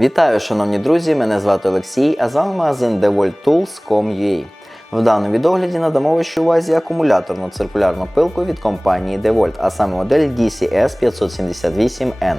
Вітаю, шановні друзі! Мене звати Олексій, а з вами магазин DeWalt.Tools.com.ua. В даному відогляді надамо вищу увазі акумуляторну циркулярну пилку від компанії DeVolt, а саме модель DCS 578N.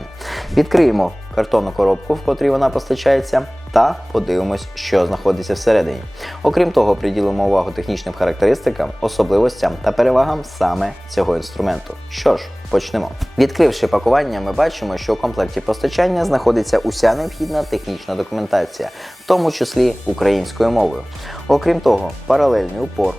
Відкриємо картонну коробку, в котрій вона постачається, та подивимось, що знаходиться всередині. Окрім того, приділимо увагу технічним характеристикам, особливостям та перевагам саме цього інструменту. Що ж, почнемо. Відкривши пакування, ми бачимо, що у комплекті постачання знаходиться уся необхідна технічна документація, в тому числі українською мовою. Окрім того, паралельний упор,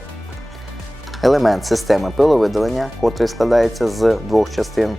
елемент системи пиловидалення, котрий складається з двох частин,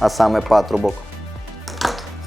а саме патрубок,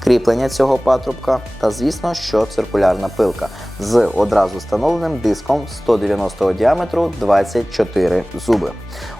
кріплення цього патрубка та, звісно, що циркулярна пилка з одразу встановленим диском 190 діаметру 24 зуби.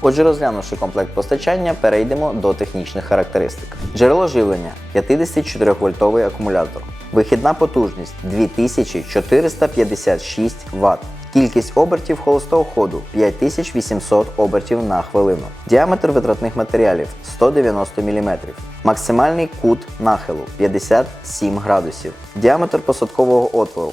Отже, розглянувши комплект постачання, перейдемо до технічних характеристик. Джерело живлення 54 вольтовий акумулятор. Вихідна потужність 2456 Вт. Кількість обертів холостого ходу 5800 обертів на хвилину. Діаметр витратних матеріалів 190 мм. Максимальний кут нахилу 57 градусів. Діаметр посадкового отвору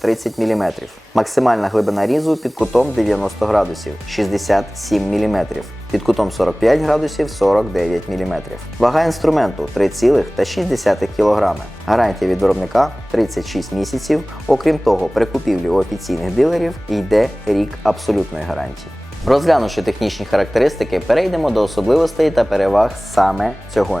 30 мм. Максимальна глибина різу під кутом 90 градусів 67 мм. Під кутом 45 градусів 49 мм. Вага інструменту 3,6 кг. Гарантія від виробника 36 місяців. Окрім того, при купівлі у офіційних дилерів йде рік абсолютної гарантії. Розглянувши технічні характеристики, перейдемо до особливостей та переваг саме цього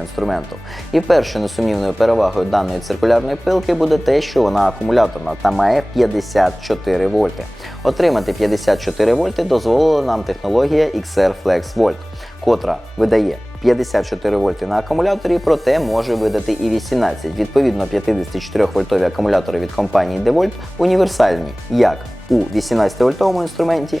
інструменту. І першою несумнівною перевагою даної циркулярної пилки буде те, що вона акумуляторна та має 54 вольти. Отримати 54 вольти дозволила нам технологія XR Flex Volt, котра видає 54 вольти на акумуляторі, проте може видати і 18. Відповідно, 54 вольтові акумулятори від компанії DeWalt універсальні як у 18-вольтовому інструменті,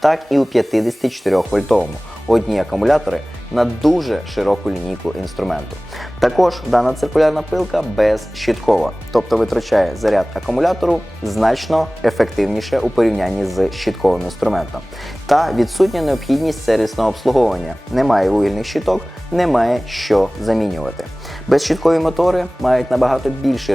так і у 54-вольтовому. Одні акумулятори на дуже широку лінійку інструменту. Також дана циркулярна пилка безщіткова, тобто витрачає заряд акумулятору значно ефективніше у порівнянні з щітковим інструментом. Та відсутня необхідність сервісного обслуговування. Немає вугільних щиток, немає що замінювати. Безщіткові мотори мають набагато більший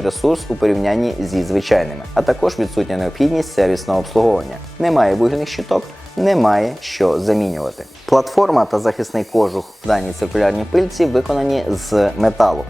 ресурс у порівнянні зі звичайними, а також відсутня необхідність сервісного обслуговування. Немає вугільних щиток, немає що замінювати. Платформа та захисний кожух в даній циркулярній пильці виконані з металу.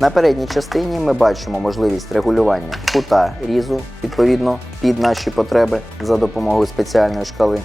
На передній частині ми бачимо можливість регулювання кута різу відповідно під наші потреби за допомогою спеціальної шкали.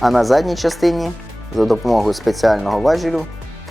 А на задній частині за допомогою спеціального важелю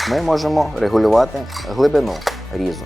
ми можемо регулювати глибину різу.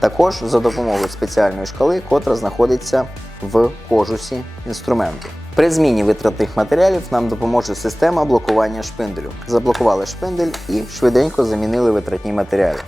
Також за допомогою спеціальної шкали, котра знаходиться в кожусі інструменту. При зміні витратних матеріалів нам допоможе система блокування шпинделю. Заблокували шпиндель і швиденько замінили витратні матеріали.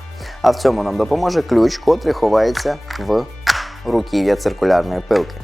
А в цьому нам допоможе ключ, котрий ховається в руків'я циркулярної пилки.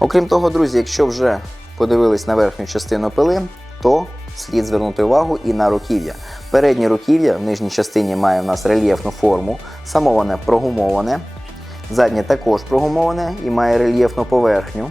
Окрім того, друзі, якщо вже подивились на верхню частину пили, то слід звернути увагу і на руків'я. Переднє руків'я в нижній частині має в нас рельєфну форму, само прогумоване. Заднє також прогумоване і має рельєфну поверхню.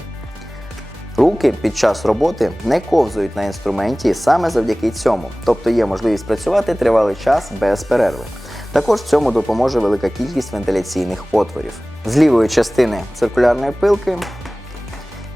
Руки під час роботи не ковзують на інструменті саме завдяки цьому, тобто є можливість працювати тривалий час без перерви. Також цьому допоможе велика кількість вентиляційних отворів. З лівої частини циркулярної пилки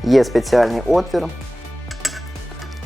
є спеціальний отвір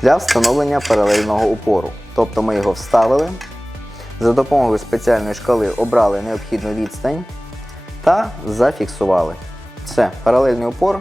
для встановлення паралельного упору. Тобто ми його вставили, за допомогою спеціальної шкали обрали необхідну відстань та зафіксували. Все, паралельний упор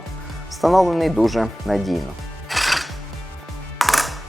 встановлений дуже надійно.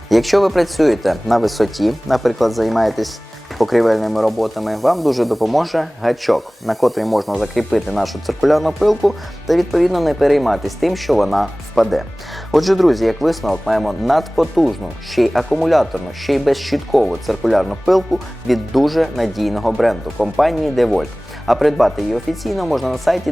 Якщо ви працюєте на висоті, наприклад, займаєтесь покрівельними роботами, вам дуже допоможе гачок, на котрий можна закріпити нашу циркулярну пилку та відповідно не перейматись тим, що вона впаде. Отже, друзі, як висновок, маємо надпотужну, ще й акумуляторну, ще й безщіткову циркулярну пилку від дуже надійного бренду компанії DeWalt. А придбати її офіційно можна на сайті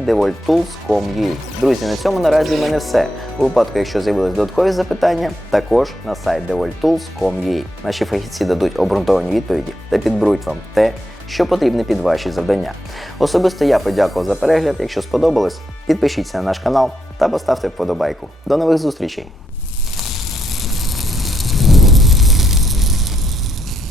devolttools.com.ua. Друзі, на цьому наразі в мене все. У випадку, якщо з'явились додаткові запитання, також на сайт devolttools.com.ua. Наші фахівці дадуть обґрунтовані відповіді та підберуть вам те, що потрібне під ваші завдання. Особисто я подякував за перегляд. Якщо сподобалось, підпишіться на наш канал та поставте вподобайку. До нових зустрічей!